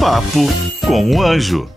Papo com o Anjo.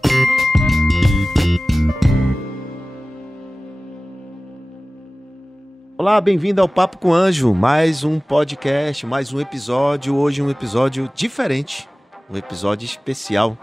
Olá, bem-vindo ao Papo com o Anjo. Mais um podcast, mais um episódio. Hoje um episódio diferente um episódio especial.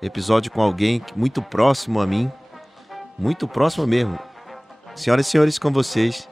Episódio com alguém muito próximo a mim, muito próximo mesmo. Senhoras e senhores, com vocês,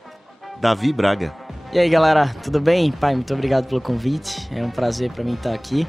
Davi Braga. E aí, galera, tudo bem? Pai, muito obrigado pelo convite. É um prazer para mim estar aqui.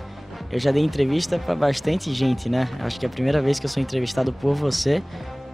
Eu já dei entrevista para bastante gente, né? Acho que é a primeira vez que eu sou entrevistado por você.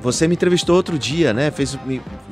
Você me entrevistou outro dia, né? Fez,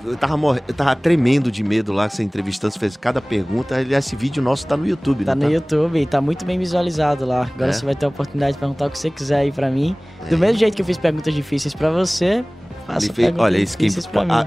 eu, tava mor... eu tava tremendo de medo lá, você entrevistando, você fez cada pergunta. Aliás, esse vídeo nosso tá no YouTube, Tá no tá? YouTube e tá muito bem visualizado lá. Agora é? você vai ter a oportunidade de perguntar o que você quiser aí pra mim. Do é. mesmo jeito que eu fiz perguntas difíceis para você, faço fez... Olha, esse quem...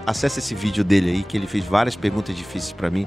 Acesse esse vídeo dele aí, que ele fez várias perguntas difíceis para mim.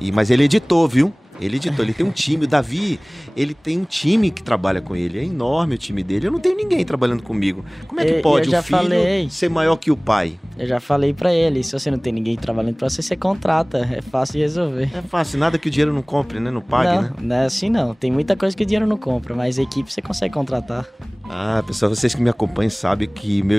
E... Mas ele editou, viu? Ele editou, ele tem um time. O Davi, ele tem um time que trabalha com ele. É enorme o time dele. Eu não tenho ninguém trabalhando comigo. Como é que pode o filho falei. ser maior que o pai? Eu já falei para ele. Se você não tem ninguém trabalhando para você, você contrata. É fácil de resolver. É fácil. Nada que o dinheiro não compre, né? Não pague, não, né? Não é assim não. Tem muita coisa que o dinheiro não compra, mas a equipe você consegue contratar. Ah, pessoal, vocês que me acompanham sabem que meu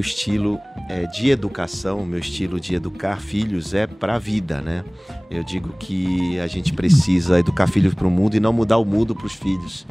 estilo é, de educação, meu estilo de educar filhos é para a vida, né? Eu digo que a gente precisa educar filhos para o mundo e não mudar o mundo para os filhos.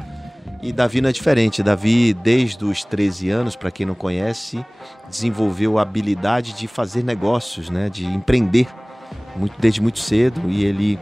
E Davi não é diferente. Davi, desde os 13 anos, para quem não conhece, desenvolveu a habilidade de fazer negócios, né? De empreender muito, desde muito cedo e ele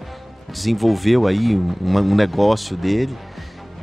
desenvolveu aí um, um negócio dele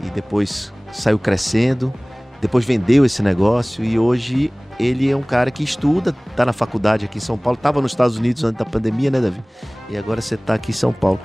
e depois saiu crescendo depois vendeu esse negócio e hoje ele é um cara que estuda, está na faculdade aqui em São Paulo, estava nos Estados Unidos antes da pandemia, né, Davi? E agora você está aqui em São Paulo.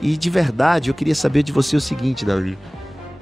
E de verdade, eu queria saber de você o seguinte, Davi: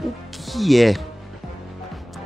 o que é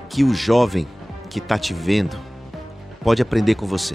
que o jovem que está te vendo pode aprender com você?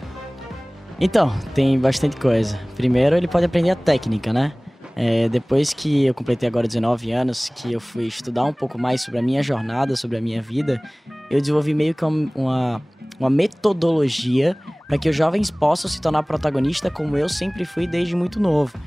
Então, tem bastante coisa. Primeiro, ele pode aprender a técnica, né? É, depois que eu completei agora 19 anos, que eu fui estudar um pouco mais sobre a minha jornada, sobre a minha vida, eu desenvolvi meio que uma, uma metodologia para que os jovens possam se tornar protagonista como eu sempre fui desde muito novo.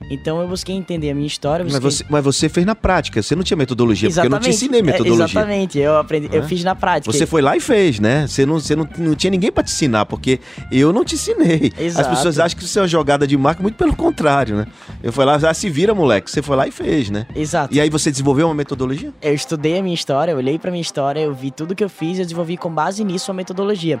Então eu busquei entender a minha história. Busquei... Mas, você, mas você fez na prática, você não tinha metodologia, exatamente, porque eu não te ensinei metodologia. É, exatamente, eu aprendi, é? eu fiz na prática. Você foi lá e fez, né? Você não, você não, não tinha ninguém para te ensinar, porque eu não te ensinei. Exato. As pessoas acham que isso é uma jogada de marca, muito pelo contrário, né? Eu fui lá, ah, se vira, moleque. Você foi lá e fez, né? Exato. E aí você desenvolveu uma metodologia? Eu estudei a minha história, eu olhei para minha história, eu vi tudo que eu fiz, eu desenvolvi com base nisso a metodologia.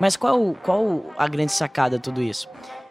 Mas qual, qual a grande sacada de tudo isso?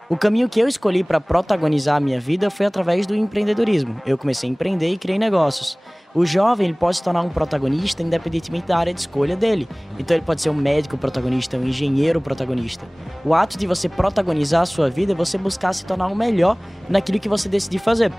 O caminho que eu escolhi para protagonizar a minha vida foi através do empreendedorismo. Eu comecei a empreender e criei negócios. O jovem ele pode se tornar um protagonista independentemente da área de escolha dele. Então ele pode ser um médico protagonista, um engenheiro protagonista. O ato de você protagonizar a sua vida é você buscar se tornar o melhor naquilo que você decidir fazer.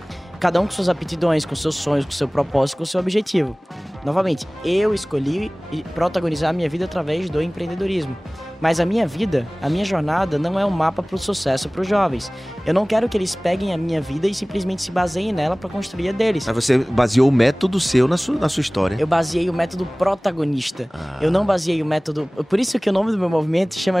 Cada um com suas aptidões, com seus sonhos, com seu propósito, com seu objetivo. Novamente, eu escolhi protagonizar a minha vida através do empreendedorismo. Mas a minha vida, a minha jornada não é um mapa para o sucesso para os jovens. Eu não quero que eles peguem a minha vida e simplesmente se baseiem nela para construir a deles. Mas você baseou o método seu na sua, na sua história. Eu baseei o método protagonista. Ah. Eu não baseei o método. Por isso que o nome do meu movimento chama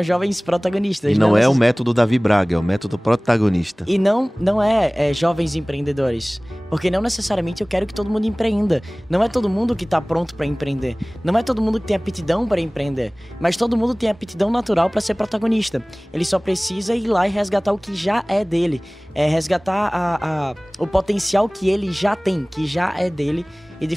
Jovens Protagonistas. E não, não é o método Davi Braga, é o método protagonista. E não, não é, é jovens empreendedores. Porque não necessariamente eu quero que todo mundo empreenda. Não é todo mundo que está pronto para empreender. Não é todo mundo que tem aptidão para empreender. Mas todo mundo tem aptidão natural para ser protagonista. Ele só precisa ir lá e resgatar o que já é dele. É resgatar a, a, o potencial que ele já tem, que já é dele. E de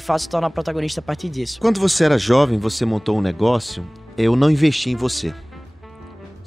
fato se tornar protagonista a partir disso. Quando você era jovem, você montou um negócio. Eu não investi em você.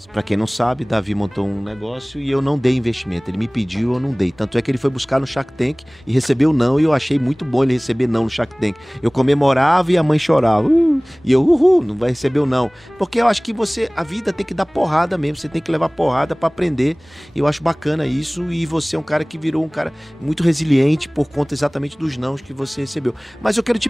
Para quem não sabe, Davi montou um negócio e eu não dei investimento. Ele me pediu, eu não dei. Tanto é que ele foi buscar no Shark Tank e recebeu não, e eu achei muito bom ele receber não no Shark Tank. Eu comemorava e a mãe chorava. Uh, e eu, uhul, não vai receber o não. Porque eu acho que você, a vida tem que dar porrada mesmo, você tem que levar porrada para aprender. Eu acho bacana isso e você é um cara que virou um cara muito resiliente por conta exatamente dos nãos que você recebeu. Mas eu quero te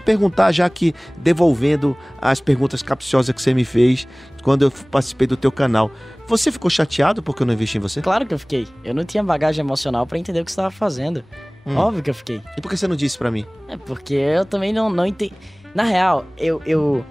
perguntar, já que devolvendo as perguntas capciosas que você me fez quando eu participei do teu canal, você ficou chateado porque eu não investi em você? Claro que eu fiquei. Eu não tinha bagagem emocional pra entender o que você estava fazendo. Hum. Óbvio que eu fiquei. E por que você não disse pra mim? É porque eu também não, não entendi. Na real, eu, eu,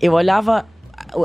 eu olhava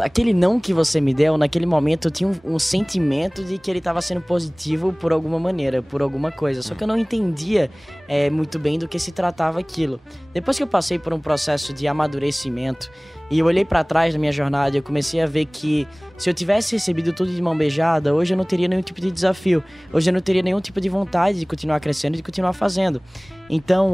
aquele não que você me deu, naquele momento eu tinha um, um sentimento de que ele estava sendo positivo por alguma maneira, por alguma coisa. Só que eu não entendia é, muito bem do que se tratava aquilo. Depois que eu passei por um processo de amadurecimento e eu olhei para trás da minha jornada e eu comecei a ver que se eu tivesse recebido tudo de mão beijada, hoje eu não teria nenhum tipo de desafio. Hoje eu não teria nenhum tipo de vontade de continuar crescendo e de continuar fazendo. Então,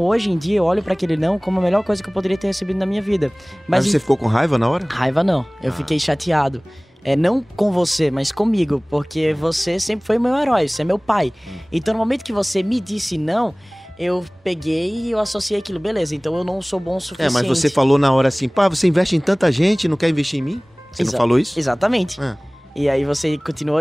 hoje em dia, eu olho para aquele não como a melhor coisa que eu poderia ter recebido na minha vida. Mas, Mas você ficou com raiva na hora? Raiva não. Eu ah. fiquei chateado. É, não com você, mas comigo, porque você sempre foi meu herói, você é meu pai. Hum. Então, no momento que você me disse não, eu peguei e eu associei aquilo, beleza, então eu não sou bom o suficiente. É, mas você falou na hora assim, pá, você investe em tanta gente não quer investir em mim? Você Exa não falou isso? Exatamente. É. E aí você continuou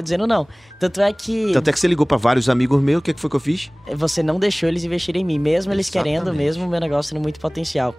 dizendo não. Tanto é que. Tanto é que você ligou para vários amigos meus, o que, que foi que eu fiz? Você não deixou eles investirem em mim, mesmo eles Exatamente. querendo, mesmo o meu negócio tendo muito potencial.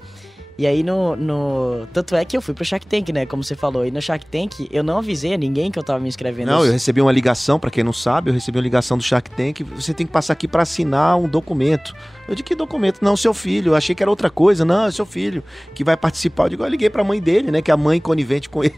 E aí no, no. Tanto é que eu fui pro Shark Tank, né? Como você falou. E no Shark Tank eu não avisei a ninguém que eu tava me inscrevendo. Não, eu recebi uma ligação, para quem não sabe, eu recebi uma ligação do Shark Tank. Você tem que passar aqui para assinar um documento. Eu de que documento? Não, seu filho. Eu achei que era outra coisa. Não, é seu filho que vai participar. Eu digo, eu liguei pra mãe dele, né? Que é a mãe conivente com ele.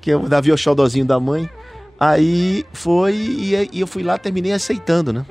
que é o Davi Oxodozinho da mãe. Aí foi e, e eu fui lá, terminei aceitando, né?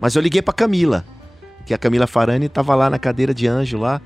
Mas eu liguei pra Camila, que a Camila Farani tava lá na cadeira de anjo lá.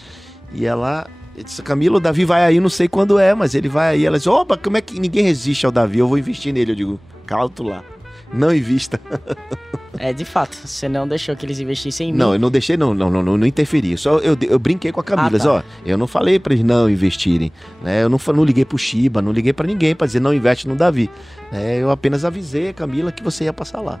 E ela disse, Camila, o Davi vai aí, não sei quando é, mas ele vai aí. Ela disse, opa, como é que ninguém resiste ao Davi? Eu vou investir nele. Eu digo, calto lá. Não invista. É, de fato, você não deixou que eles investissem em mim. Não, eu não deixei, não, não, não, não, interferi. Só eu, eu brinquei com a Camila, ah, tá. ó, eu não falei para eles não investirem, né? Eu não, não liguei pro Shiba, não liguei para ninguém para dizer não investe no Davi. É, eu apenas avisei a Camila que você ia passar lá.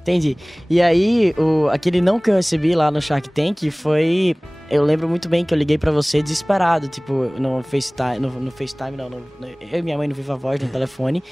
Entendi. E aí, o, aquele não que eu recebi lá no Shark Tank foi. Eu lembro muito bem que eu liguei para você desesperado, tipo, no FaceTime, no, no FaceTime, não, no, eu e minha mãe no Viva Voz, no telefone.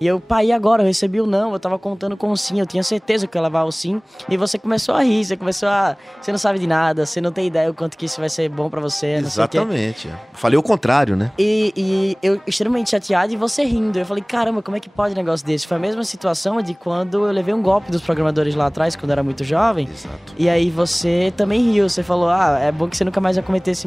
E eu, pai, agora? Eu recebi o não, eu tava contando com o sim, eu tinha certeza que eu ia levar o sim. E você começou a rir, você começou a. Você não sabe de nada, você não tem ideia o quanto que isso vai ser bom para você. Exatamente. Falei o contrário, né? E, e, eu extremamente chateado e você rindo. Eu falei, caramba, como é que pode um negócio desse? Foi a mesma situação de quando eu levei um golpe dos programadores lá atrás, quando eu era muito jovem. Exato. E aí você também riu, você falou, ah, é bom que você nunca mais vai cometer esse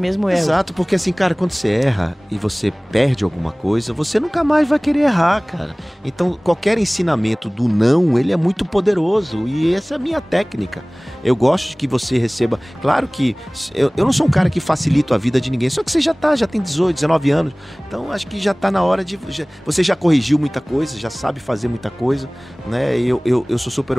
mesmo erro. Exato, porque assim, cara, quando você erra e você perde alguma coisa, você nunca mais vai querer errar, cara. Então, qualquer ensinamento do não, ele é muito poderoso e essa é a minha técnica. Eu gosto de que você receba. Claro que eu, eu não sou um cara que facilita a vida de ninguém, só que você já tá, já tem 18, 19 anos. Então, acho que já tá na hora de. Já, você já corrigiu muita coisa, já sabe fazer muita coisa, né? Eu, eu, eu sou super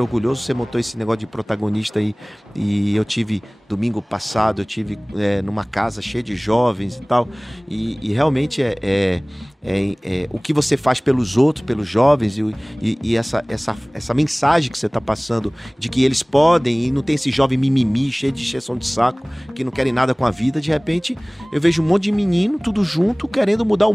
orgulhoso. Você montou esse negócio de protagonista aí e eu tive domingo passado, eu tive é, numa casa cheia de jovens e tal. E, e realmente é, é é, é, o que você faz pelos outros, pelos jovens, e, e, e essa, essa, essa mensagem que você está passando de que eles podem, e não tem esse jovem mimimi, cheio de exceção de saco, que não querem nada com a vida, de repente eu vejo um monte de menino, tudo junto, querendo mudar o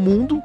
mundo.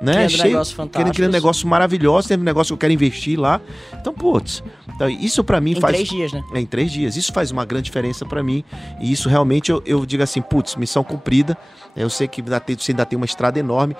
Né? Cheio, negócio fantástico. Querendo, negócio maravilhoso, tem um negócio que eu quero investir lá. Então, putz, então, isso para mim em faz. Em três dias, né? É, em três dias. Isso faz uma grande diferença para mim. E isso realmente eu, eu digo assim, putz, missão cumprida. Eu sei que ainda tem, você ainda tem uma estrada enorme.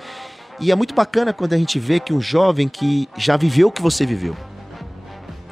E é muito bacana quando a gente vê que um jovem que já viveu o que você viveu,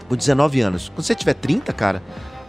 com 19 anos, quando você tiver 30, cara,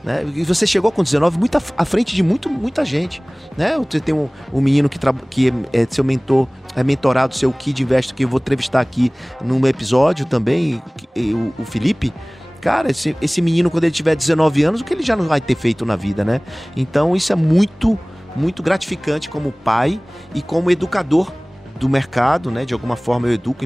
né? E você chegou com 19 muito à frente de muito, muita gente, né? Você tem um, um menino que, que é, é, seu mentor, é mentorado, seu Kid Investor, que eu vou entrevistar aqui num episódio também, o, o Felipe. Cara, esse, esse menino, quando ele tiver 19 anos, o que ele já não vai ter feito na vida, né? Então, isso é muito, muito gratificante como pai e como educador do mercado, né? De alguma forma eu educo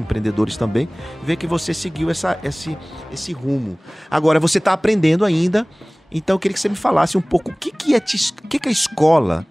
empreendedores também, ver que você seguiu essa, esse, esse rumo. Agora, você está aprendendo ainda, então eu queria que você me falasse um pouco o que, que, é, te, o que, que a escola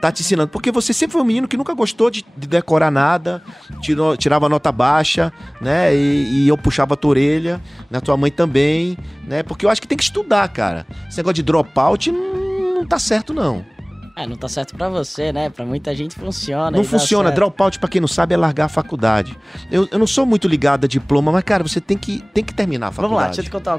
tá te ensinando? Porque você sempre foi um menino que nunca gostou de, de decorar nada, tirou, tirava nota baixa, né? E, e, eu puxava a tua orelha, né? tua mãe também, né? Porque eu acho que tem que estudar, cara. Esse negócio de dropout não, não tá certo, não. É, não tá certo pra você, né? Pra muita gente funciona. Não funciona. Dropout, pra quem não sabe, é largar a faculdade. Eu, eu não sou muito ligado a diploma, mas, cara, você tem que, tem que terminar a Vamos lá, faculdade. deixa eu te contar uma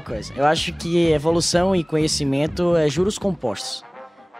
coisa. Eu acho que evolução e conhecimento é juros compostos.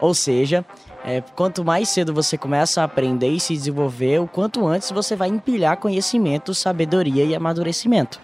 Ou seja, é, quanto mais cedo você começa a aprender e se desenvolver, o quanto antes você vai empilhar conhecimento, sabedoria e amadurecimento.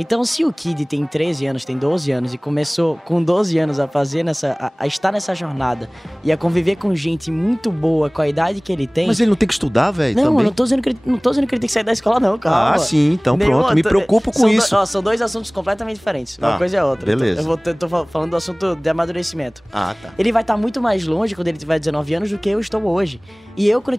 Então, se o Kid tem 13 anos, tem 12 anos e começou com 12 anos a fazer nessa. a, a estar nessa jornada e a conviver com gente muito boa com a idade que ele tem. Mas ele não tem que estudar, velho, não, eu também? não tô, dizendo que ele, não tô dizendo que ele tem que sair da escola, não, calma. Ah, sim, então Nenhum pronto. Me outro- preocupo com são do- isso. ó, são dois assuntos completamente diferentes. Uma Tá, coisa é outra. beleza. Eu, vou, eu tô fal- falando do assunto de amadurecimento. Ah, tá. Ele vai estar muito mais longe quando ele tiver 19 anos do que eu estou hoje. E eu, quando eu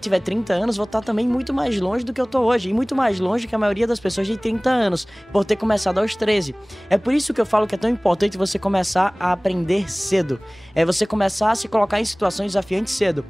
tiver 30 anos, vou estar também muito mais longe do que eu tô hoje. E muito mais longe que a maioria das pessoas de 30 anos, por ter começado aos 13. É por isso que eu falo que é tão importante você começar a aprender cedo. É você começar a se colocar em situações desafiantes cedo.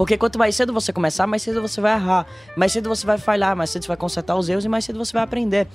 Porque quanto mais cedo você começar, mais cedo você vai errar, mais cedo você vai falhar, mais cedo você vai consertar os erros e mais cedo você vai aprender.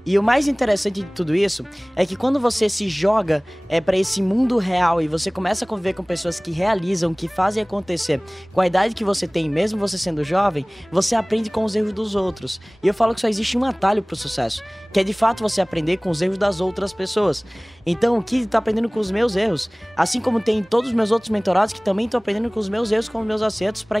E o mais interessante de tudo isso é que quando você se joga é, para esse mundo real e você começa a conviver com pessoas que realizam, que fazem acontecer com a idade que você tem, mesmo você sendo jovem, você aprende com os erros dos outros. E eu falo que só existe um atalho pro sucesso, que é de fato você aprender com os erros das outras pessoas. Então, o Kid tá aprendendo com os meus erros, assim como tem todos os meus outros mentorados que também estão aprendendo com os meus erros, com os meus acertos, para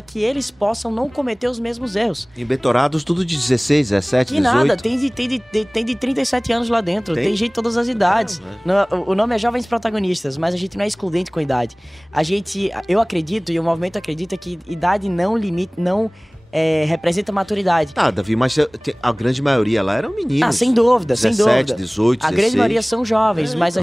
que eles possam não cometer os mesmos erros. Em Betorados, tudo de 16, 17, Que 18. nada, tem de, tem, de, tem- de 37 anos lá dentro, Tem? tem, gente de todas as idades. Não, o- nome é Jovens Protagonistas, mas a gente não é excludente com idade. A gente, eu acredito e o movimento acredita que idade não limite, não é, representa maturidade. Tá, Davi, mas eh, a grande maioria lá eram meninos. Ah, sem dúvida, sem 17, dúvida. 18, A grande 16. maioria são jovens, É, mas a então.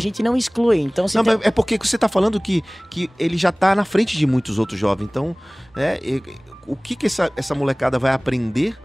gente não exclui. Então, Não, tem- mas é porque você tá falando que, que ele já tá na frente de muitos outros jovens. Então, é, e- o que, que essa, essa molecada vai aprender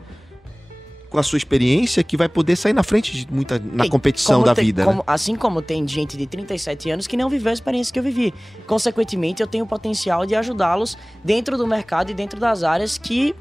com a sua experiência que vai poder sair na frente de muita na E competição da tem- vida, como- né? Assim como tem gente de 37 anos que não viveu a experiência que eu vivi. Consequentemente, eu tenho o potencial de ajudá-los dentro do mercado e dentro das áreas que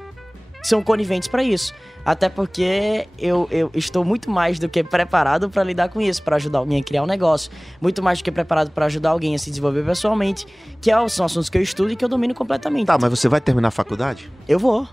são coniventes para isso. Até porque eu, eu estou muito mais do que preparado para lidar com isso, para ajudar alguém a criar um negócio, muito mais do que preparado para ajudar alguém a se desenvolver pessoalmente, que é- são assuntos que eu estudo e que eu domino completamente. Tá, mas você vai terminar a faculdade? Eu vou.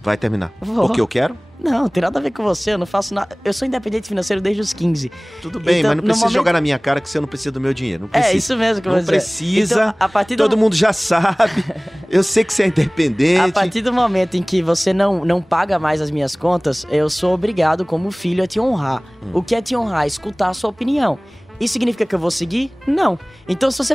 Vai terminar. Vou. Porque eu quero? Não, tem nada a ver com você, eu não faço nada. Eu sou independente financeiro desde os 15. Tudo bem, Então, mas não precisa momento- jogar na minha cara que você não precisa do meu dinheiro. É isso mesmo que eu Não vou dizer. precisa. Então, a partir do Todo mundo já sabe. Eu sei que você é independente. A partir do momento em que você não, não paga mais as minhas contas, eu sou obrigado, como filho, a te honrar. Hum. O que é te honrar? Escutar a sua opinião. Isso significa que eu vou seguir? Não. Então, se você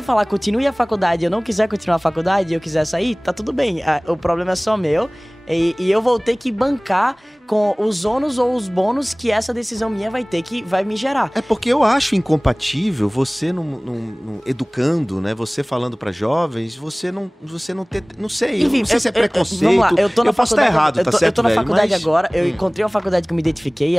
falar continue a faculdade e eu não quiser continuar a faculdade e eu quiser sair, tá tudo bem. Ah, O problema é só meu. E, e eu vou ter que bancar com os ônus ou os bônus que essa decisão minha vai ter que vai me gerar. É porque eu acho incompatível você não, não- não- educando, né? Você falando pra jovens, você não, você não ter, não sei, eu Enfim, não sei se é eu- eu- preconceito. Vamos lá, eu tô na posso estar errado, eu tá tô, certo, Eu tô na velho? faculdade Mas- agora, eu Hum. encontrei uma faculdade que eu me identifiquei,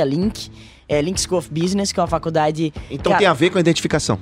a Link, é, Link School of Business, que é uma faculdade. Então Cara, tem a ver com a identificação.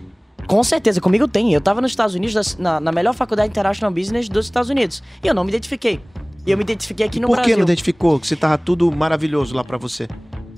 Com certeza, comigo tem. Eu tava nos Estados Unidos, na, na melhor faculdade International Business dos Estados Unidos. E eu não me identifiquei. E eu me identifiquei aqui no Por que Brasil. não identificou? Que você tava tudo maravilhoso lá pra você.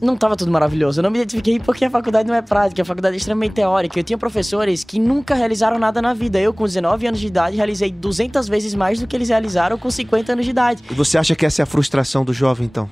Não tava tudo maravilhoso. Eu não me identifiquei porque a faculdade não é prática, a faculdade é extremamente teórica. Eu tinha professores que nunca realizaram nada na vida. Eu, com 19 anos de idade, realizei 200 vezes mais do que eles realizaram com 50 anos de idade. E você acha que essa é a frustração do jovem, então?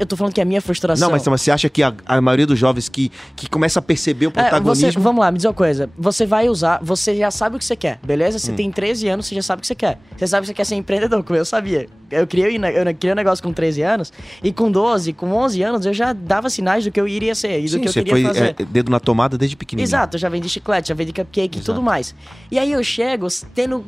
Eu tô falando que é a minha frustração. Não, mas, mas você acha que a, a maioria dos jovens que, que começa a perceber o É, você, protagonismo... vamos lá, me diz uma coisa. Você vai usar, você já sabe o que você quer, beleza? Hum. Você tem 13 anos, você já sabe o que você quer. Você sabe que você quer ser empreendedor, como eu sabia. Eu criei, eu criei um negócio com 13 anos, e com 12, com 11 anos, eu já dava sinais do que eu iria ser e do Sim, que eu você queria foi fazer. é, dedo na tomada desde pequenininho. Exato, eu já vendi chiclete, já vendi cupcake e tudo mais. E aí eu chego tendo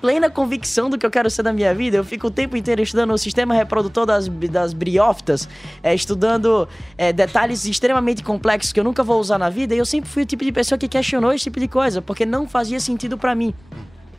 plena convicção do que eu quero ser da minha vida. Eu fico o tempo inteiro estudando o sistema reprodutor das, das briófitas, é, estudando é, detalhes extremamente complexos que eu nunca vou usar na vida. E eu sempre fui o tipo de pessoa que questionou esse tipo de coisa, porque não fazia sentido pra mim.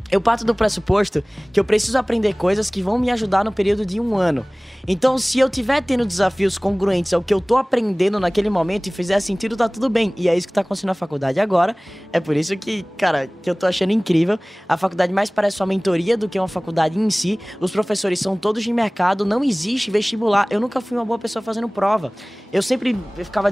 Eu parto do pressuposto que eu preciso aprender coisas que vão me ajudar no período de um ano. Então, se eu tiver tendo desafios congruentes ao que eu tô aprendendo naquele momento e fizer sentido, tá tudo bem. E é isso que tá acontecendo na faculdade agora. É por isso que, cara, que eu tô achando incrível. A faculdade mais parece uma mentoria do que uma faculdade em si. Os professores são todos de mercado, não existe vestibular. Eu nunca fui uma boa pessoa fazendo prova. Eu sempre ficava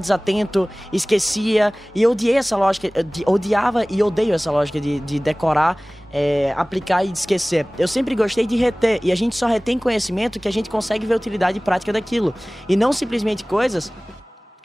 desatento, esquecia. E odiei essa lógica, odiava e odeio essa lógica de, de decorar é, aplicar e esquecer. Eu sempre gostei de reter, e a gente só retém conhecimento que a gente consegue ver utilidade prática daquilo. E não simplesmente coisas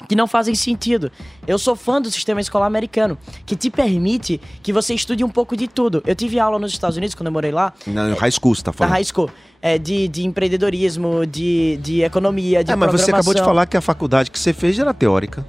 que não fazem sentido. Eu sou fã do sistema escolar americano, que te permite que você estude um pouco de tudo. Eu tive aula nos Estados Unidos quando eu morei lá. Na high school, você tá Na falando. high school. É, de, de empreendedorismo, de, de economia, de É, mas você acabou de falar que a faculdade que você fez era teórica.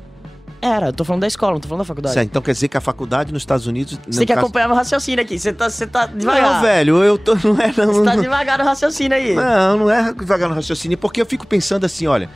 Era, eu tô falando da escola, não tô falando da faculdade. Certo, então quer dizer que a faculdade nos Estados Unidos. Você tem que acompanhar meu raciocínio aqui. Você tá, você tá devagar. Não, velho, eu tô. Não é, não. Você tá devagar no raciocínio aí. Não, não é devagar no raciocínio, porque eu fico pensando assim, olha,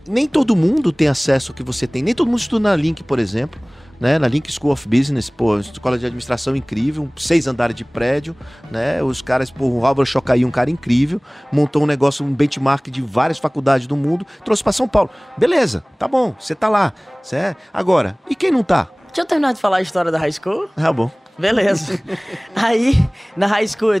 nem todo mundo tem acesso ao que você tem, nem todo mundo estuda na Link, por exemplo, né? Na Link School of Business, pô, escola de administração incrível, seis andares de prédio, né? Os caras, pô, o Álvaro Chocaí, um cara incrível, montou um negócio, um benchmark de várias faculdades do mundo, trouxe pra São Paulo. Beleza, tá bom, você tá lá, certo? Agora, e quem não tá? Deixa eu terminar de falar a história da high school. Tá bom. Beleza. Aí, na high school, eu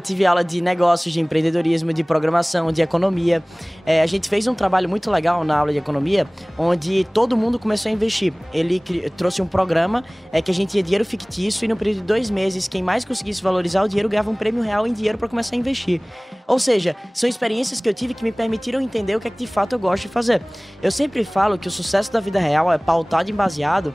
tive aula de negócios, de empreendedorismo, de programação, de economia. É, a gente fez um trabalho muito legal na aula de economia, onde todo mundo começou a investir. Ele trouxe um programa é, que a gente tinha dinheiro fictício e no período de dois meses, quem mais conseguisse valorizar o dinheiro ganhava um prêmio real em dinheiro para começar a investir. Ou seja, são experiências que eu tive que me permitiram entender o que é que de fato eu gosto de fazer. Eu sempre falo que o sucesso da vida real é pautado e baseado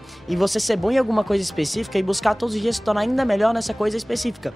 em você ser bom em alguma coisa específica e buscar todos os dias se tornar ainda melhor nessa coisa específica.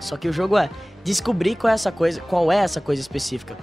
Só que o jogo é descobrir qual é essa coisa, qual é essa coisa específica.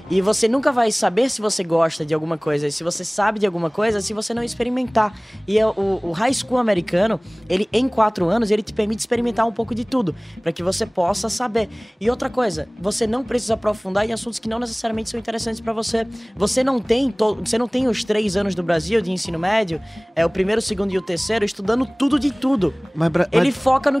E você nunca vai saber se você gosta de alguma coisa, se você sabe de alguma coisa, se você não experimentar. E é o, o high school americano, ele em quatro anos, ele te permite experimentar um pouco de tudo, para que você possa saber. E outra coisa, você não precisa aprofundar em assuntos que não necessariamente são interessantes para você. Você não tem, você não tem os três anos do Brasil de ensino médio, é o primeiro, o segundo e o terceiro, estudando tudo de tudo. Mas, Bra- Ele mas- foca no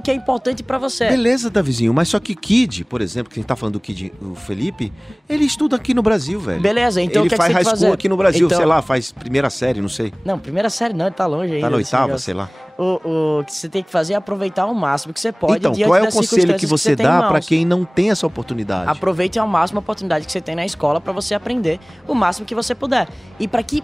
que é importante para você. Beleza, Davizinho, mas só que Kid, por exemplo, que a gente tá falando do Kid, o Felipe, ele estuda aqui no Brasil, velho. Beleza, então ele o que é que faz você tem high que school aqui no Brasil, Então- sei lá, faz primeira série, não sei. Não, primeira série não, ele tá longe ainda. Tá na oitava, sei lá. O, o que você tem que fazer é aproveitar o máximo que você pode então, qual é o conselho que você tem em dá pra mãos. quem não tem essa oportunidade? Aproveite ao máximo a oportunidade que você tem na escola para você aprender o máximo que você puder. E para que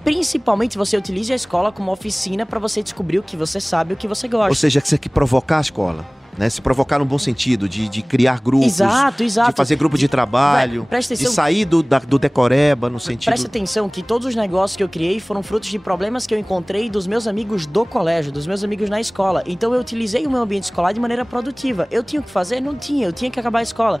principalmente você utilize a escola como oficina para você descobrir o que você sabe e o que você gosta. Ou seja, que você quer provocar a escola, né? Se provocar no bom sentido, de, de criar grupos, Exato, exato. de fazer grupo de trabalho, Vai, presta de atenção. sair do, da- do decoreba, no sentido... Presta atenção que todos os negócios que eu criei foram frutos de problemas que eu encontrei dos meus amigos do colégio, dos meus amigos na escola. Então eu utilizei o meu ambiente escolar de maneira produtiva. Eu tinha o que fazer? Não tinha, eu tinha que acabar a escola.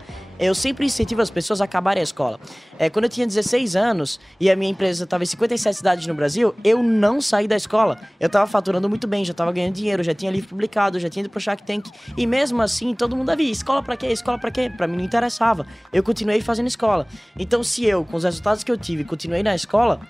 Eu sempre incentivo as pessoas a acabarem a escola. É, quando eu tinha 16 anos e a minha empresa estava em 57 cidades no Brasil, eu não saí da escola. Eu estava faturando muito bem, já estava ganhando dinheiro, já tinha livro publicado, já tinha ido pro Shark Tank. E mesmo assim, todo mundo havia, escola pra quê? Escola pra quê? Pra mim não interessava. Eu continuei fazendo escola. Então, se eu, com os resultados que eu tive, continuei na escola,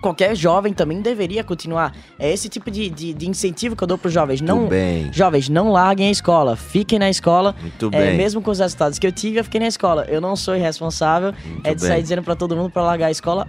qualquer jovem também deveria continuar. É esse tipo de, de, de incentivo que eu dou pros jovens. Não, bem. Jovens, não larguem a escola, fiquem na escola. Muito É, bem. mesmo com os resultados que eu tive, eu fiquei na escola. Eu não sou irresponsável Muito é de bem. sair dizendo pra todo mundo pra largar a escola.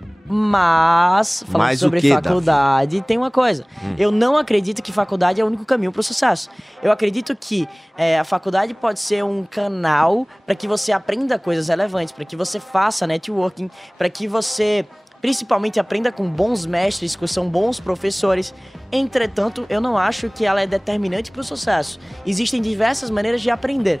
Mas, falando Mas o sobre quê, Davi? faculdade, tem uma coisa. Hum. Eu não acredito que faculdade é o único caminho pro sucesso. Eu acredito que é, a faculdade pode ser um canal para que você aprenda coisas relevantes, para que você faça networking, para que você principalmente aprenda com bons mestres, que são bons professores. Entretanto, eu não acho que ela é determinante para o sucesso. Existem diversas maneiras de aprender.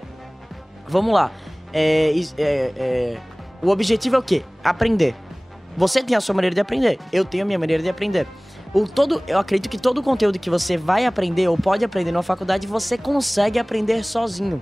Vamos lá. É, é, é, o objetivo é o quê? Aprender. Você tem a sua maneira de aprender, eu tenho a minha maneira de aprender. O todo, eu acredito que todo o conteúdo que você vai aprender ou pode aprender numa faculdade, você consegue aprender sozinho.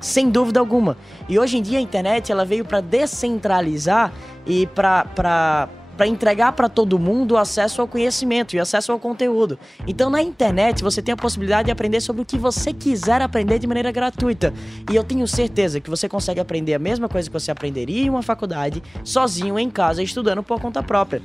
Sem dúvida alguma. E hoje em dia a internet ela veio para descentralizar e para para entregar para todo mundo acesso ao conhecimento e acesso ao conteúdo. Então na internet você tem a possibilidade de aprender sobre o que você quiser aprender de maneira gratuita. E eu tenho certeza que você consegue aprender a mesma coisa que você aprenderia em uma faculdade, sozinho em casa, estudando por conta própria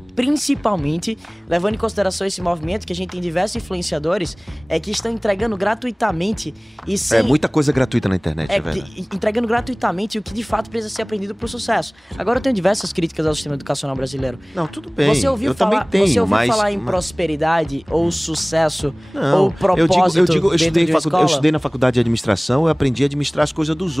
principalmente levando em consideração esse movimento que a gente tem diversos influenciadores é que estão entregando gratuitamente e sem É muita coisa gratuita na internet, é, é, que- entregando gratuitamente o que de fato precisa ser aprendido para o sucesso. Agora eu tenho diversas críticas ao sistema educacional brasileiro. Não, tudo bem. você ouviu eu falar, também tenho, você ouviu mas... falar em mas- prosperidade ou sucesso Não, ou propósito eu digo, eu digo, eu estudei, de facu- eu estudei na faculdade de administração, eu aprendi a administrar as coisas dos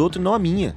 outros, não a minha.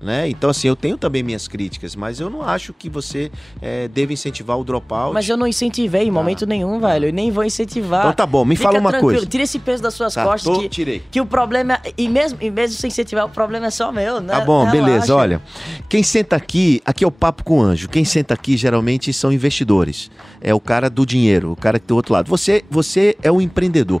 Né? Então, assim, eu tenho também minhas críticas, mas eu não acho que você é, deve incentivar o dropout. Mas eu não incentivei em momento nenhum, velho. E nem vou incentivar. Então tá bom, me Fica fala uma coisa. Tira esse peso das suas Tá, costas. tô- que, tirei. que o problema. E mesmo, e mesmo sem incentivar, o problema é só meu, né? Tá bom, Relaxa. beleza. Olha, quem senta aqui, aqui é o papo com o anjo. Quem senta aqui geralmente são investidores. É o cara do dinheiro, o cara que tem do outro lado. Você, você é um empreendedor.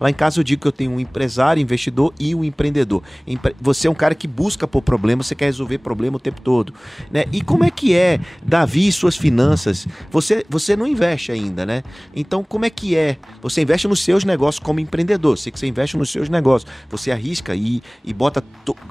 Lá em casa eu digo que eu tenho um empresário, investidor e um empreendedor. Empre- Você é um cara que busca por problema, você quer resolver problema o tempo todo, né? E como é que é Davi e suas finanças? Você, você não investe ainda, né? Então como é que é? Você investe nos seus negócios como empreendedor. Sei que você investe nos seus negócios. Você arrisca e, e bota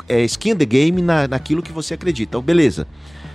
é, skin in the game na, naquilo que você acredita. Então, beleza.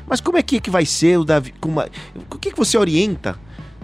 Mas como é que, que vai ser o Davi? como é- o que, que você orienta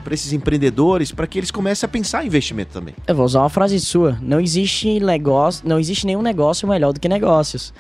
para esses empreendedores para que eles comecem a pensar em investimento também? Eu vou usar uma frase sua. Não existe negócio, não existe nenhum negócio melhor do que negócios.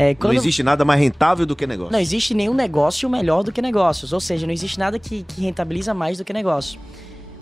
É, quando- Não existe nada mais rentável do que negócio. Não existe nenhum negócio melhor do que negócios. Ou seja, não existe nada que, que rentabiliza mais do que negócio.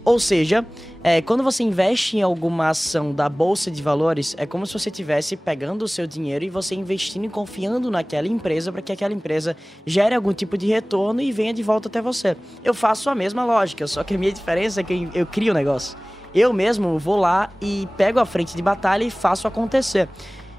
Ou seja, é, quando você investe em alguma ação da bolsa de valores, é como se você estivesse pegando o seu dinheiro e você investindo e confiando naquela empresa para que aquela empresa gere algum tipo de retorno e venha de volta até você. Eu faço a mesma lógica, só que a minha diferença é que eu crio o negócio. Eu mesmo vou lá e pego a frente de batalha e faço acontecer.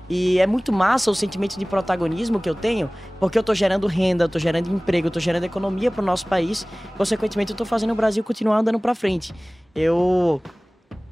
E é muito massa o sentimento de protagonismo que eu tenho, porque eu tô gerando renda, tô gerando emprego, tô gerando economia pro nosso país. Consequentemente, eu tô fazendo o Brasil continuar andando pra frente. Eu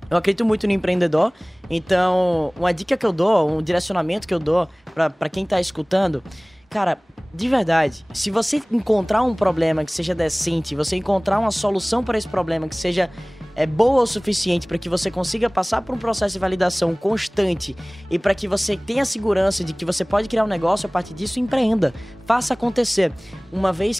eu acredito muito no empreendedor, então uma dica que eu dou, um direcionamento que eu dou pra quem tá escutando, cara, de verdade, se você encontrar um problema que seja decente, você encontrar uma solução para esse problema que seja é boa o suficiente para que você consiga passar por um processo de validação constante e para que você tenha segurança de que você pode criar um negócio a partir disso, empreenda. Faça acontecer. Uma vez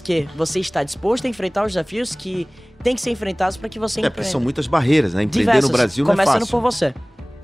que você está disposto a enfrentar os desafios que têm que ser enfrentados para que você É, porque empreenda. são muitas barreiras, né? Empreender Diversas. no Brasil não é Começando por você.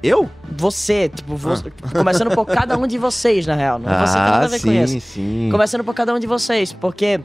Eu? Você, tipo, vo- começando por cada um de vocês, na real. Não é você que tem nada a ver sim, com isso. sim. Começando por cada um de vocês, porque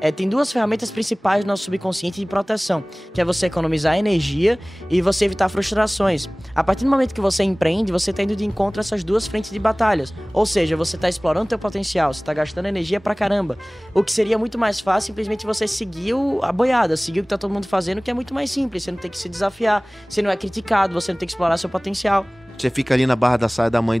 é, tem duas ferramentas principais do nosso subconsciente de proteção, que é você economizar energia e você evitar frustrações. A partir do momento que você empreende, você está indo de encontro a essas duas frentes de batalhas. Ou seja, você está explorando teu potencial, você está gastando energia pra caramba. O que seria muito mais fácil simplesmente você seguir a boiada, seguir o que tá todo mundo fazendo, que é muito mais simples. Você não tem que se desafiar, você não é criticado, você não tem que explorar seu potencial Você fica ali na barra da saia da mãe e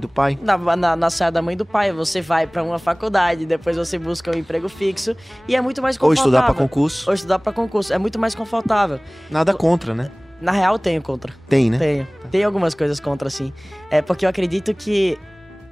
do pai. na, na, na saia da mãe do pai, você vai pra uma faculdade, depois você busca um emprego fixo e é muito mais Ou confortável. estudar para concurso. Ou estudar pra concurso, é muito mais confortável. Nada contra, né? Na real, tenho contra. Tem, né? Tenho. Tem algumas coisas contra, sim. É porque eu acredito que.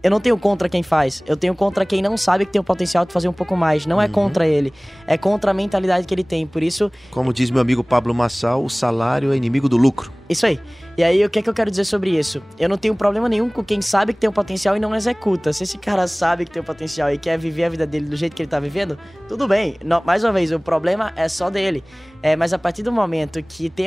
Eu não tenho contra quem faz. Eu tenho contra quem não sabe que tem o potencial de fazer um pouco mais. Não é Uhum. contra ele. É contra a mentalidade que ele tem. Por isso, Como diz meu amigo Pablo Massal, o salário é inimigo do lucro. Isso aí. E aí, o que é que eu quero dizer sobre isso? Eu não tenho problema nenhum com quem sabe que tem um potencial e não executa. Se esse cara sabe que tem um potencial e quer viver a vida dele do jeito que ele tá vivendo, tudo bem. Mais uma vez, o problema é só dele. É, mas a partir do momento que tem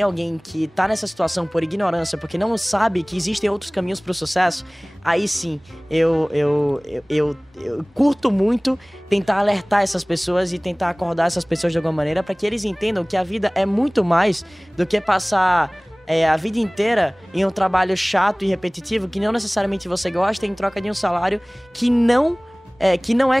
alguém que tá nessa situação por ignorância, porque não sabe que existem outros caminhos pro sucesso, aí sim, eu, eu, eu, eu, eu curto muito tentar alertar essas pessoas e tentar acordar essas pessoas de alguma maneira para que eles entendam que a vida é muito mais do que passar é, a vida inteira em um trabalho chato e repetitivo que não necessariamente você gosta em troca de um salário que não é, que não é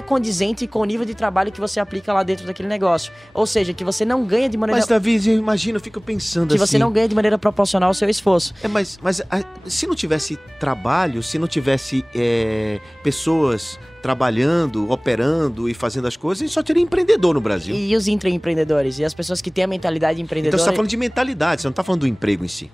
condizente com o nível de trabalho que você aplica lá dentro daquele negócio. Ou seja, que você não ganha de maneira Mas, Davi, eu imagino, eu fico pensando que assim. você não ganha de maneira proporcional ao seu esforço. É, mas, mas a- se não tivesse trabalho, se não tivesse é, pessoas trabalhando, operando e fazendo as coisas, a gente só teria empreendedor no Brasil. E os intraempreendedores e as pessoas que têm a mentalidade Então empreendedora. você tá falando de mentalidade, você não tá falando do emprego em si.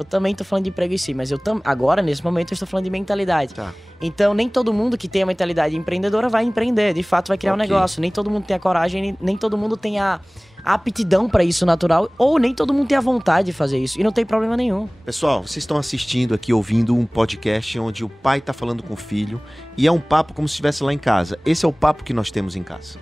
Eu também tô falando de emprego em si, mas eu tam... agora, nesse momento, eu estou falando de mentalidade. Tá. Então, nem todo mundo que tem a mentalidade empreendedora vai empreender, de fato vai criar um Ok. negócio. Nem todo mundo tem a coragem, nem- todo mundo tem a, aptidão para isso natural, ou nem todo mundo tem a vontade de fazer isso. E não tem problema nenhum. Pessoal, vocês estão assistindo aqui, ouvindo um podcast onde o pai tá falando com o filho e é um papo como se estivesse lá em casa. Esse é o papo que nós temos em casa.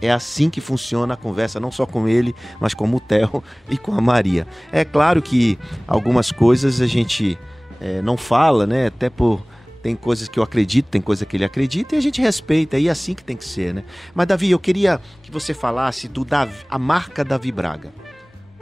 É assim que funciona a conversa, não só com ele, mas com o Theo e com a Maria. É claro que algumas coisas a gente eh, não fala, né? Até por. Tem coisas que eu acredito, tem coisa que ele acredita e a gente respeita, e é assim que tem que ser, né? Mas, Davi, eu queria que você falasse do Davi, a marca Davi Braga.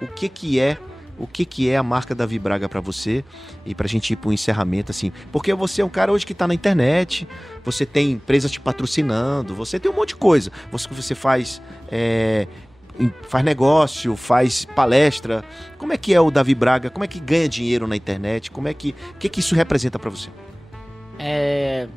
O que, que é o que, que é a marca Davi Braga para você e pra gente ir pro encerramento, assim. Porque você é um cara hoje que tá na internet, você tem empresas te patrocinando, você tem um monte de coisa. Você, você faz. é, faz negócio, faz palestra. Como é que é o Davi Braga? Como é que ganha dinheiro na internet? Como é que. O que, que isso representa para você? É...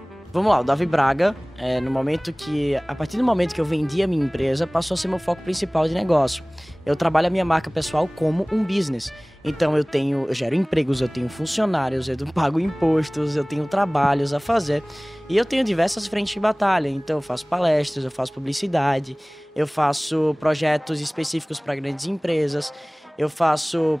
Vamos lá, o Davi Braga, é, no momento que. A partir do momento que eu vendi a minha empresa, passou a ser meu foco principal de negócio. Eu trabalho a minha marca pessoal como um business. Então eu tenho. Eu gero empregos, eu tenho funcionários, eu pago impostos, eu tenho trabalhos a fazer. E eu tenho diversas frentes de batalha. Então eu faço palestras, eu faço publicidade, eu faço projetos específicos para grandes empresas, eu faço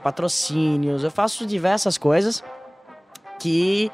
patrocínios, eu faço diversas coisas que,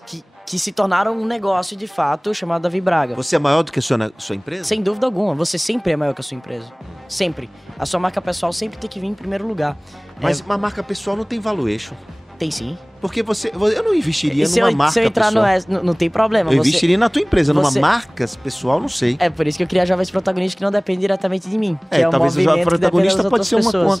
que, que se tornaram um negócio de fato chamado Davi Braga. Você é maior do que a sua, sua empresa? Sem dúvida alguma, você sempre é maior que a sua empresa. Sempre. A sua marca pessoal sempre tem que vir em primeiro lugar. Mas É, uma marca pessoal não tem valuation. tem sim. Porque você. Eu não investiria se numa eu, marca se eu entrar pessoal. no não, não tem problema. Eu você- investiria na tua empresa, numa você- marca pessoal, não sei. É por isso que eu queria jovens protagonistas que não dependem diretamente de mim. É, um talvez o movimento que depende protagonista pode ser uma, uma,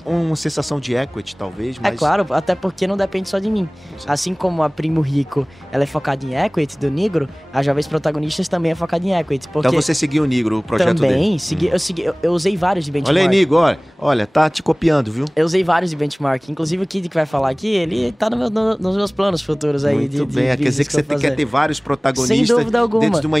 uma sensação de equity, talvez, mas. É claro, até porque não depende só de mim. Assim como a Primo Rico ela é focada em equity do Negro, a Jovens Protagonistas também é focada em equity. Porque Então você seguiu o Nigro, o projeto também dele. Hum. segui, eu, segui, eu, eu usei vários de benchmark. Olha aí, Nigo, olha, olha, tá te copiando, viu? Eu usei vários de benchmark. Inclusive o Kid que vai falar aqui, ele tá no meu- no- nos meus planos futuros aí. Muito de, de bem, quer dizer business que você quer ter vários protagonistas dentro de uma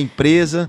empresa.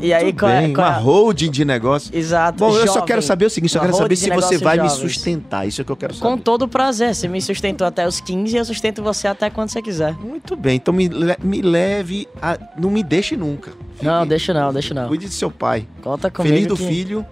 E aí, Muito qual é- bem, qual é uma a- holding de negócio. Exato. Bom, eu só jovem, quero saber o seguinte, eu uma quero saber se você vai me jovens. sustentar, isso é que eu quero saber. Com todo prazer. Você me sustentou até os 15 e eu sustento você até quando você quiser. Muito bem, então me, me leve, a, não me deixe nunca. Não, deixa não, deixa não. Cuide de seu pai. Conta comigo Feliz do que, filho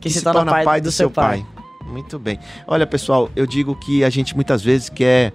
que se, torna, pai, do, seu pai. Muito bem. Olha, pessoal, eu digo que a gente muitas vezes quer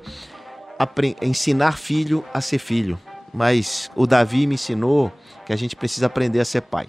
ensinar filho a ser filho, mas o Davi me ensinou que a gente precisa aprender a ser pai.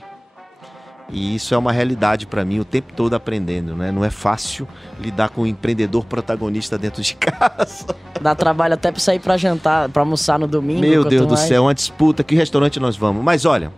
E isso é uma realidade para mim o tempo todo aprendendo, né? Não é fácil lidar com um empreendedor protagonista dentro de casa. Dá trabalho até pra sair pra jantar, pra almoçar no domingo. Meu Deus do mais- céu, uma disputa. Que restaurante nós vamos? Mas olha,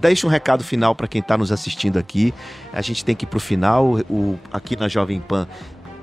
deixa um recado final para quem está nos assistindo aqui. A gente tem que ir pro final. O, aqui na Jovem Pan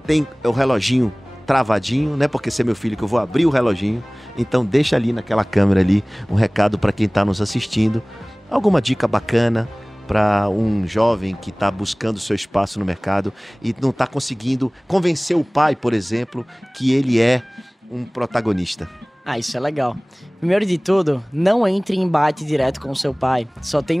tem o reloginho travadinho, né? Porque você é meu filho que eu vou abrir o reloginho. Então deixa ali naquela câmera ali um recado para quem está nos assistindo. Alguma dica bacana para um jovem que está buscando seu espaço no mercado e não está conseguindo convencer o pai, por exemplo, que ele é um protagonista. Ah, isso é legal. Primeiro de tudo, não entre em embate direto com o seu pai. Só tem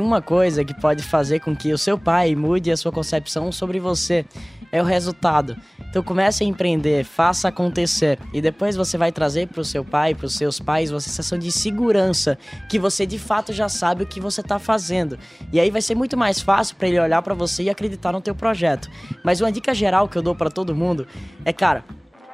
uma coisa que pode fazer com que o seu pai mude a sua concepção sobre você. É o resultado. Então comece a empreender, faça acontecer. E depois você vai trazer para o seu pai, para os seus pais, uma sensação de segurança. Que você de fato já sabe o que você está fazendo. E aí vai ser muito mais fácil para ele olhar para você e acreditar no teu projeto. Mas uma dica geral que eu dou para todo mundo é, cara,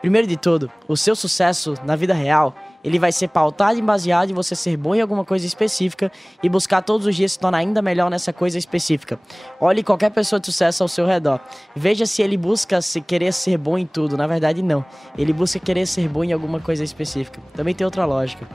Primeiro de tudo, o seu sucesso na vida real, ele vai ser pautado e baseado em você ser bom em alguma coisa específica e buscar todos os dias se tornar ainda melhor nessa coisa específica. Olhe qualquer pessoa de sucesso ao seu redor. Veja se ele busca se querer ser bom em tudo. Na verdade, não. Ele busca querer ser bom em alguma coisa específica. Também tem outra lógica.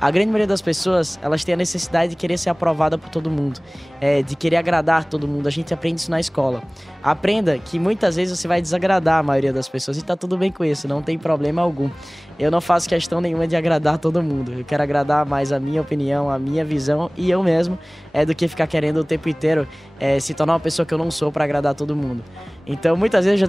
A grande maioria das pessoas, elas têm a necessidade de querer ser aprovada por todo mundo, é, de querer agradar todo mundo. A gente aprende isso na escola. Aprenda que muitas vezes você vai desagradar a maioria das pessoas e tá tudo bem com isso, não tem problema algum. Eu não faço questão nenhuma de agradar todo mundo. Eu quero agradar mais a minha opinião, a minha visão e eu mesmo, é do que ficar querendo o tempo inteiro é, se tornar uma pessoa que eu não sou pra agradar todo mundo. Então, muitas vezes eu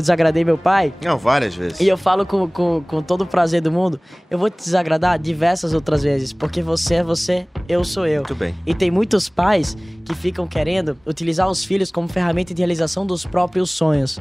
desagradei meu pai, Não, várias vezes. e eu falo com, com, com todo o prazer do mundo, eu vou te desagradar diversas outras vezes, porque você é você, eu sou eu. Muito bem. E tem muitos pais que ficam querendo utilizar os filhos como ferramenta de realização dos próprios sonhos.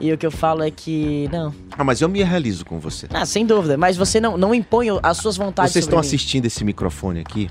E o que eu falo é que, não, Ah, mas eu me realizo com você. ah, sem dúvida, mas você não, não impõe as suas vontades Vocês estão mim. assistindo esse microfone aqui?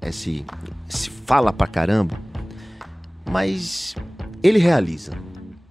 Esse, esse fala pra caramba, mas ele realiza,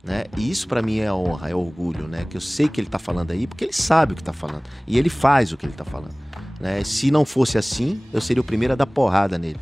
né? E isso pra mim é honra, é orgulho, né? Que eu sei que ele tá falando aí, porque ele sabe o que tá falando e ele faz o que ele tá falando, né? Se não fosse assim, eu seria o primeiro a dar porrada nele,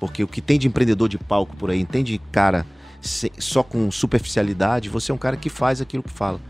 porque o que tem de empreendedor de palco por aí, entende, cara, se- só com superficialidade, você é um cara que faz aquilo que fala.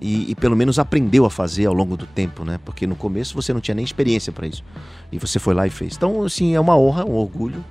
E, e pelo menos aprendeu a fazer ao longo do tempo, né? Porque no começo você não tinha nem experiência para isso. E você foi lá e fez. Então, assim, é uma honra, um orgulho,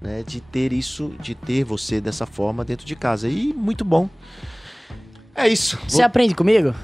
né? De ter isso, de ter você dessa forma dentro de casa. E muito bom. É isso. Você aprende comigo?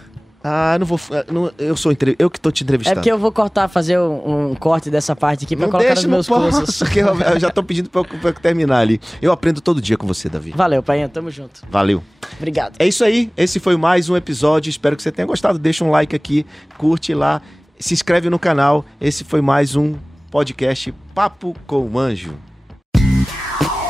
Ah, não vou. não- eu sou entre... eu que tô te É entrevistando. porque eu vou cortar, fazer um, um corte dessa parte aqui pra não colocar deixa, nos meus não cursos. posso, que eu, eu já tô pedindo pra eu, pra eu terminar ali. Eu aprendo todo dia com você, Davi. Valeu, Painha, tamo junto. Valeu. Obrigado. É isso aí. Esse foi mais um episódio. Espero que você tenha gostado. Deixa um like aqui, curte lá, se inscreve no canal. Esse foi mais um podcast Papo com o Anjo.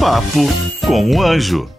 Papo com o Anjo.